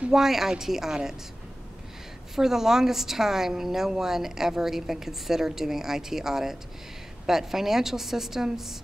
Why IT audit? For the longest time, no one ever even considered doing IT audit. But financial systems,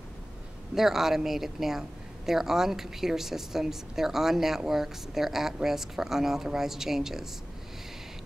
they're automated now. They're on computer systems, they're on networks, they're at risk for unauthorized changes.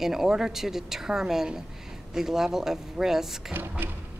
In order to determine the level of risk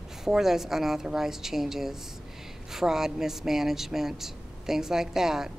for those unauthorized changes, fraud, mismanagement, things like that,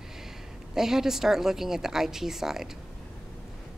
they had to start looking at the IT side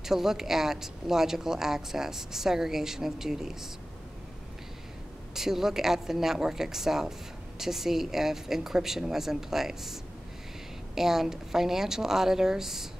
to look at logical access, segregation of duties, to look at the network itself to see if encryption was in place. And financial auditors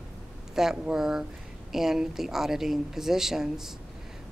that were in the auditing positions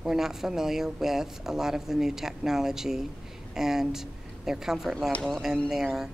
were not familiar with a lot of the new technology and their comfort level and their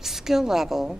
skill level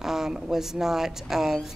um, was not of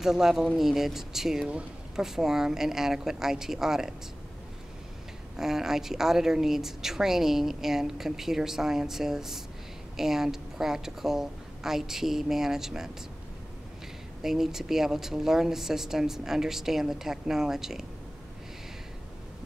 the level needed to perform an adequate IT audit. An IT auditor needs training in computer sciences, and practical IT management. They need to be able to learn the systems and understand the technology.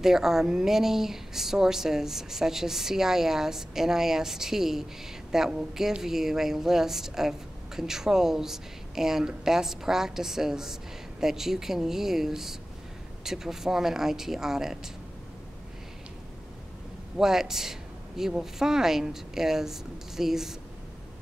There are many sources, such as CIS, NIST, that will give you a list of controls and best practices that you can use to perform an IT audit. What you will find is these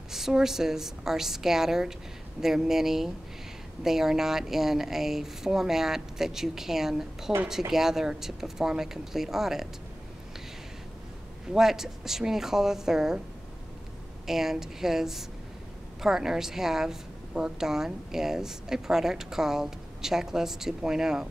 sources are scattered, they're many, they are not in a format that you can pull together to perform a complete audit. What Srinivas III and his partners have worked on is a product called Checklist 2.0.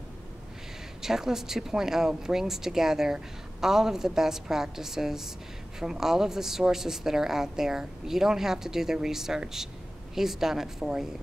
Checklist 2.0 brings together all of the best practices from all of the sources that are out there. You don't have to do the research. He's done it for you.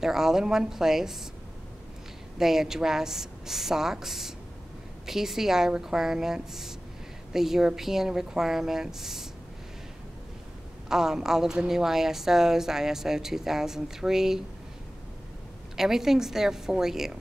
They're all in one place. They address SOX, PCI requirements, the European requirements, um, all of the new ISOs, ISO 2003. Everything's there for you.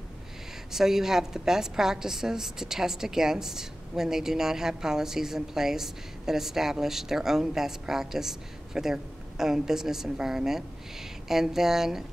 So you have the best practices to test against when they do not have policies in place that establish their own best practice for their own business environment. And then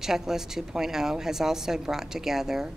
Checklist 2.0 has also brought together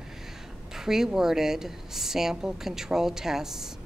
pre-worded sample control tests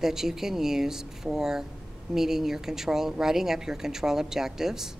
that you can use for meeting your control, writing up your control objectives,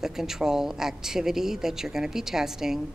the control activity that you're going to be testing,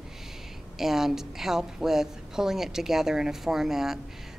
and help with pulling it together in a format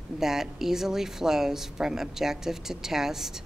that easily flows from objective to test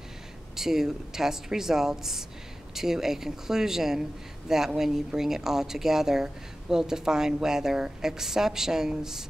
to test results to a conclusion that when you bring it all together will define whether exceptions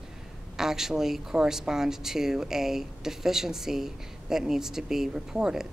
actually correspond to a deficiency that needs to be reported.